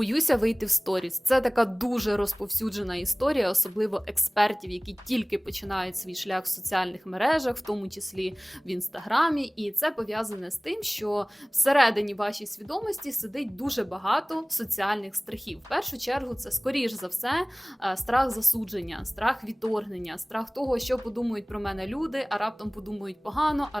Боюся вийти в сторіс. Це така дуже розповсюджена історія, особливо експертів, які тільки починають свій шлях в соціальних мережах, в тому числі в інстаграмі. І це пов'язане з тим, що всередині вашій свідомості сидить дуже багато соціальних страхів. В першу чергу, це скоріш за все е, страх засудження, страх відторгнення, страх того, що подумають про мене люди, а раптом подумають погано, а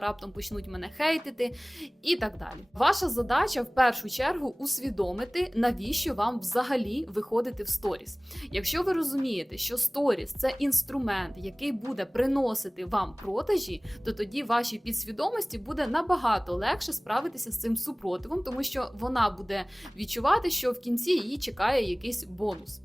раптом почнуть мене хейтити, і так далі. Ваша задача в першу чергу усвідомити, навіщо вам взагалі виходити в сторіс. Якщо ви розумієте, що сторіс це інструмент, який буде приносити вам продажі, то тоді вашій підсвідомості буде набагато легше справитися з цим супротивом, тому що вона буде відчувати, що в кінці її чекає якийсь бонус.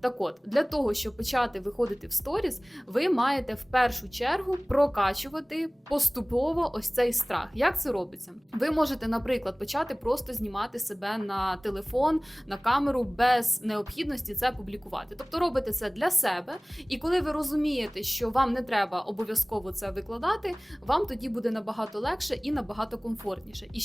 Так от, для того, щоб почати виходити в сторіс, ви маєте в першу чергу прокачувати поступово ось цей страх. Як це робиться? Ви можете, наприклад, почати просто знімати себе на телефон, на камеру без необхідності це публікувати. Тобто робите це для себе, і коли ви розумієте, що вам не треба обов'язково це викладати, вам тоді буде набагато легше і набагато комфортніше. І з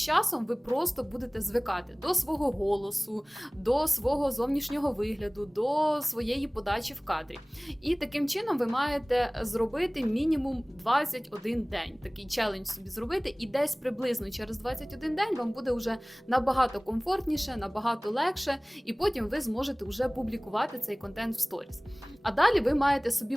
часом ви просто будете звикати до свого голосу, до свого зовнішнього вигляду, до своєї подачі в кадрі. І таким чином ви маєте зробити мінімум 21 день. Такий челендж собі зробити, і десь приблизно через 21 день вам буде вже набагато комфортніше, набагато легше, і потім ви зможете вже публікувати цей контент в сторіс. А далі ви маєте собі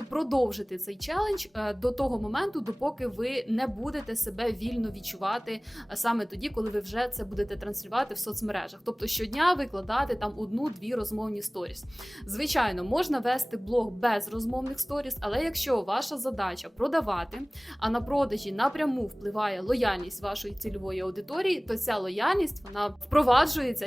продовжити цей челендж е, до того моменту, допоки ви не будете себе вільно відчувати е, саме тоді, коли ви вже це будете транслювати в соцмережах. Тобто щодня викладати там одну-дві розмовні сторіс. Звичайно, можна вести блог без розмовних сторіс, але якщо ваша задача продавати, а на продажі напряму впливає лояльність вашої цільової аудиторії, то ця лояльність вона впроваджується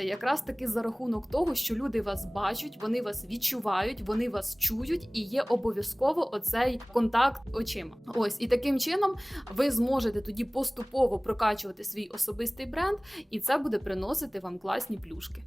якраз таки за рахунок того, що люди вас бачать, вони вас відчувають, вони вас чують, і є обов'язково оцей контакт очима. Ось і таким чином ви зможете тоді поступово прокачувати свій особистий бренд, і це буде приносити вам класні плюшки.